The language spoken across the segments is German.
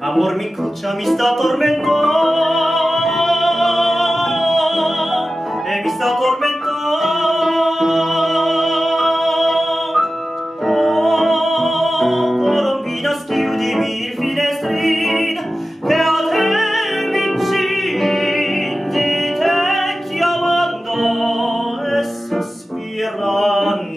amor mi mi está tormentosa.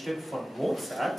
Stück von Mozart.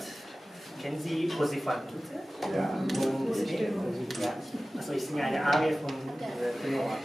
Kennen Sie Posifantute? Ja. ja. Also ich singe eine Arie von Leonard.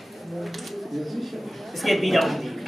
Äh, es geht wieder um die.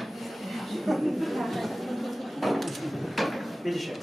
Bitte schön.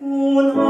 无奈。